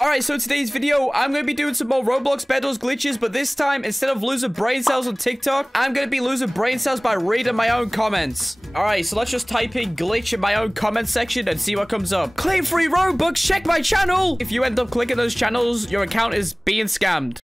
Alright, so today's video, I'm going to be doing some more Roblox Bedwars glitches, but this time, instead of losing brain cells on TikTok, I'm going to be losing brain cells by reading my own comments. Alright, so let's just type in glitch in my own comment section and see what comes up. Claim free Robux, check my channel! If you end up clicking those channels, your account is being scammed.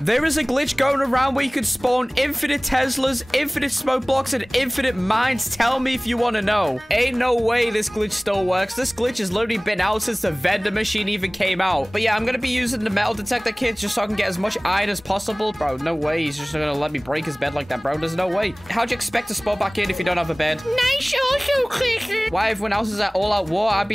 There is a glitch going around where you can spawn infinite Teslas, infinite smoke blocks, and infinite mines. Tell me if you want to know. Ain't no way this glitch still works. This glitch has literally been out since the vendor machine even came out. But yeah, I'm going to be using the metal detector kit just so I can get as much iron as possible. Bro, no way. He's just going to let me break his bed like that, bro. There's no way. How'd you expect to spawn back in if you don't have a bed? Nice also clicker. Why everyone else is at all-out war, I'd be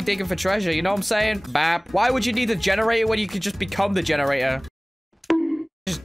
digging for treasure. You know what I'm saying? Bap. Why would you need a generator when you could just become the generator?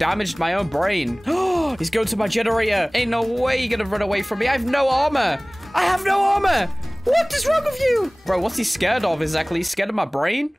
Damaged my own brain. He's going to my generator. Ain't no way you're gonna run away from me. I have no armor. I have no armor. What is wrong with you? Bro, what's he scared of exactly? He's scared of my brain?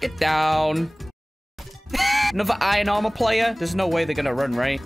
Get down. Another iron armor player? There's no way they're gonna run, right?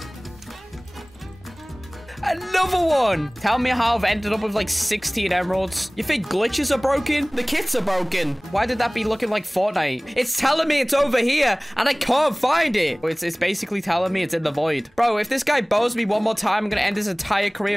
Another one! Tell me how I've ended up with like 16 emeralds. You think glitches are broken? The kits are broken. Why did that be looking like Fortnite? It's telling me it's over here and I can't find it. It's, it's basically telling me it's in the void. Bro, if this guy bows me one more time, I'm gonna end his entire career.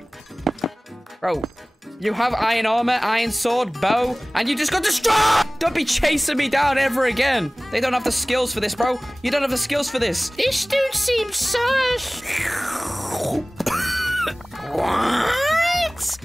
Bro, you have iron armor, iron sword, bow, and you just got destroyed! Don't be chasing me down ever again. They don't have the skills for this, bro. You don't have the skills for this. This dude seems sus. what?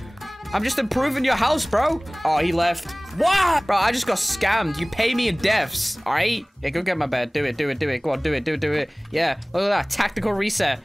I'm just improving your house, bro. Oh, he left. What? Bro, I just got scammed. You pay me in deaths, all right? Yeah, go get my bed. Do it, do it, do it. Go on, do it, do it, do it. Yeah, look at that. Tactical reset.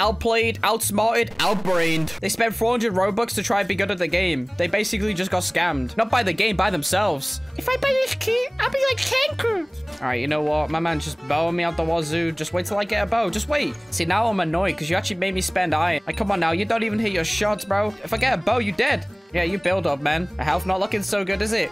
Outplayed, outsmarted, outbrained. They spent 400 Robux to try and be good at the game. They basically just got scammed. Not by the game, by themselves. If I buy this key, I'll be like TanqR. All right, you know what? My man just bowing me out the wazoo. Just wait till I get a bow. Just wait. See, now I'm annoyed because you actually made me spend iron. Like, come on now. You don't even hit your shots, bro. If I get a bow, you dead. Yeah, you build up, man. My health not looking so good, is it?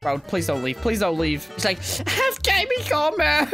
Bro, please don't leave. Please don't leave. He's like, have gaming armor.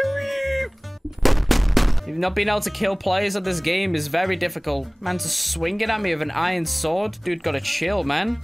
Not being able to kill players of this game is very difficult. Man, just swinging at me with an iron sword. Dude, gotta chill, man.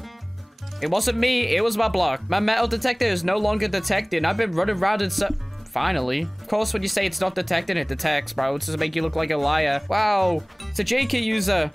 It wasn't me. It was my block. My metal detector is no longer detecting. I've been running around and so... Finally. Of course, when you say it's not detecting, it detects, bro. It's just make you look like a liar. Wow. It's a JK user.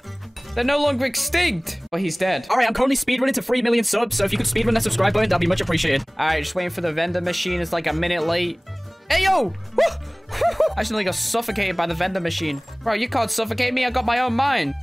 They're no longer extinct. Oh, he's dead. All right, I'm currently speedrunning to 3 million subs, so if you could speedrun that subscribe button, that'd be much appreciated. All right, just waiting for the vendor machine. It's like a minute late. Hey, yo! I actually got suffocated by the vendor machine. Bro, you can't suffocate me. I got my own mine.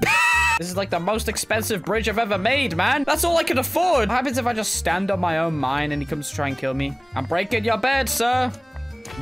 this is like the most expensive bridge I've ever made, man. That's all I can afford. What happens if I just stand on my own mine and he comes to try and kill me? I'm breaking your bed, sir.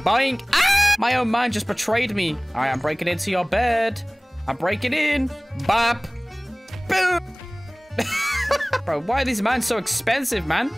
Boink. Ah! My own mine just betrayed me. All right, I'm breaking into your bed. I'm breaking in. Bop. Boom. Bro, why are these mines so expensive, man?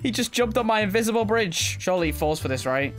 he just jumped on my invisible bridge. Surely he falls for this, right?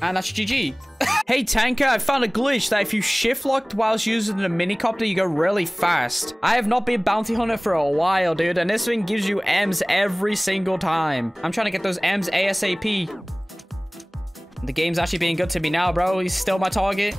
And that's GG. hey, TanqR, I found a glitch that if you shift locked whilst using the minicopter, you go really fast. I have not been bounty hunter for a while, dude, and this thing gives you M's every single time. I'm trying to get those M's ASAP. The game's actually being good to me now, bro. He's still my target.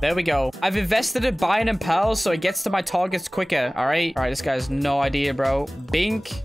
There we go. I've invested in buying and pals, so it gets to my targets quicker, all right? All right, this guy has no idea, bro. Bink.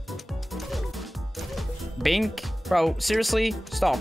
Bink. Bro, seriously? Stop.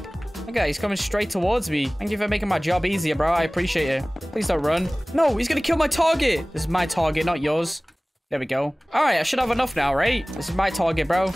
Okay, he's coming straight towards me. Thank you for making my job easier, bro. I appreciate it. Please don't run. No, he's gonna kill my target. This is my target, not yours. There we go. All right, I should have enough now, right? This is my target, bro.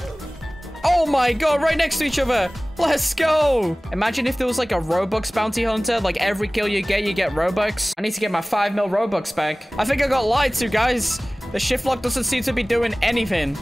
Oh my god, right next to each other. Let's go. Imagine if there was like a Robux bounty hunter. Like every kill you get, you get Robux. I need to get my 5 mil Robux back. I think I got lied to, guys. The shift lock doesn't seem to be doing anything.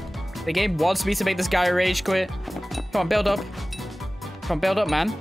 The game wants me to make this guy rage quit. Come on, build up. Come on, build up, man.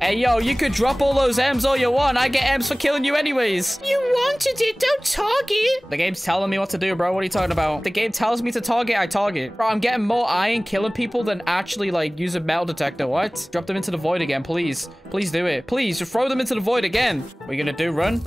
Hey, yo, you could drop all those M's all you want. I get M's for killing you anyways. You wanted it. Don't target. The game's telling me what to do, bro. What are you talking about? The game tells me to target, I target. Bro, I'm getting more iron killing people than actually, like, use a metal detector. What? Drop them into the void again, please. Please do it. Please, throw them into the void again. What are you gonna do? Run?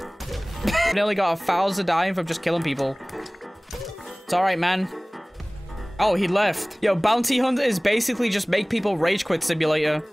nearly got a thousand dying from just killing people. It's all right, man. Oh, he left. Yo, Bounty Hunter is basically just make people rage quit simulator.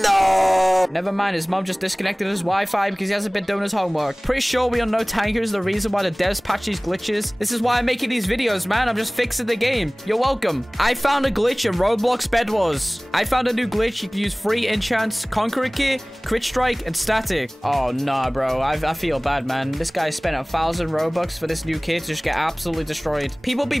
No! Never mind, his mom just disconnected his Wi-Fi because he hasn't been doing his homework. Pretty sure we all know TanqR is the reason why the devs patch these glitches. This is why I'm making these videos, man. I'm just fixing the game. You're welcome. I found a glitch in Roblox Bed Wars. I found a new glitch. You can use free enchants, Conqueror Key, Crit Strike, and Static. Oh, nah, bro. I, I feel bad, man. This guy spent a thousand Robux for this new kit to just get absolutely destroyed. People be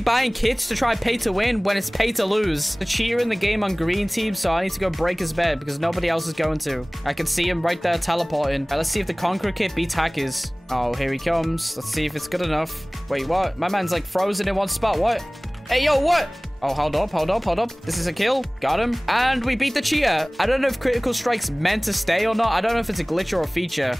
buying kits to try pay to win when it's pay to lose. The cheater in the game on green team, so I need to go break his bed because nobody else is going to. I can see him right there teleporting. Right, let's see if the Conqueror kit beats hackers. Oh, here he comes. Let's see if it's good enough. Wait, what? My man's like frozen in one spot. What? Hey, yo, what? Oh, hold up, hold up, hold up. This is a kill. Got him. And we beat the cheater. I don't know if critical strike's meant to stay or not. I don't know if it's a glitch or a feature.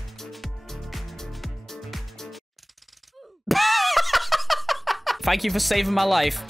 Thank you for saving my life.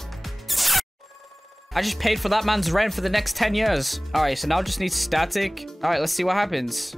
I just paid for that man's rent for the next 10 years. All right, so now I just need static. All right, let's see what happens.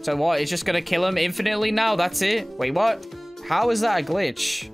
So what? It's just gonna kill him infinitely now? That's it? Wait, what? How is that a glitch?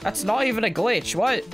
That's not even a glitch. What?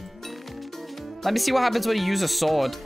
Let me see what happens when you use a sword.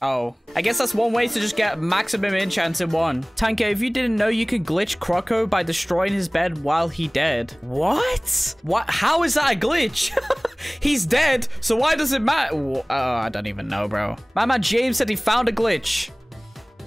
Oh. I guess that's one way to just get maximum enchants in one. TanqR, if you didn't know, you could glitch Croco by destroying his bed while he dead. What? What? How is that a glitch? He's dead, so why does it matter? Oh, I don't even know, bro. My man James said he found a glitch.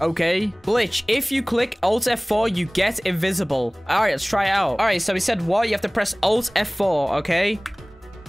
Okay. Glitch. If you click Alt F4, you get invisible. All right, let's try it out. All right, so he said what? You have to press Alt F4, okay?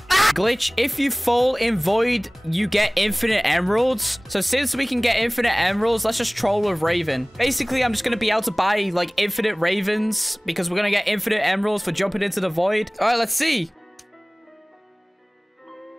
Glitch, if you fall in Void, you get infinite emeralds. So since we can get infinite emeralds, let's just troll with Raven. Basically, I'm just going to be able to buy like infinite Ravens because we're going to get infinite emeralds for jumping into the Void. All right, let's see.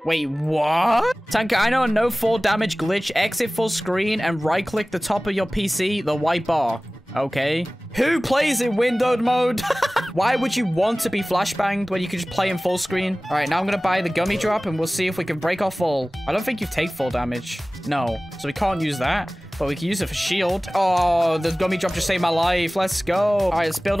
Wait, what? TanqR, I know a no fall damage glitch. Exit full screen and right click the top of your PC, the white bar. Okay. Who plays in windowed mode? Why would you want to be flashbanged when you can just play in full screen? All right, now I'm going to buy the gummy drop and we'll see if we can break our fall. I don't think you take full damage. No, so we can't use that. But we can use it for shield. Oh, the gummy drop just saved my life. Let's go. All right, let's build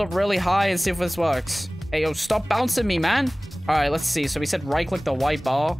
up really high and see if this works. Hey, yo, stop bouncing me, man. All right, let's see. So we said right click the white bar.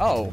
Oh.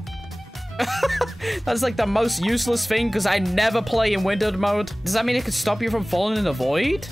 That's like the most useless thing because I never play in windowed mode. Does that mean it could stop you from falling in the void?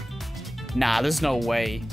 Nah, there's no way.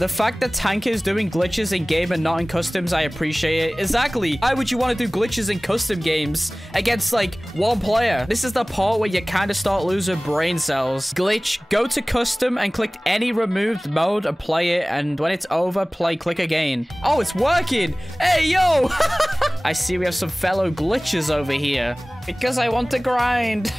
The fact that Tank is doing glitches in game and not in customs, I appreciate it. Exactly. Why would you want to do glitches in custom games against like one player? This is the part where you kind of start losing brain cells. Glitch, go to custom and click any removed mode and play it. And when it's over, play click again. Oh, it's working. Hey, yo. I see we have some fellow glitches over here. Because I want to grind.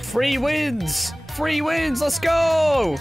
Free wins. Free wins. Let's go.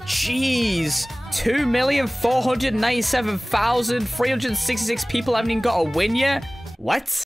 Jeez. 2,497,366 people haven't even got a win yet? What?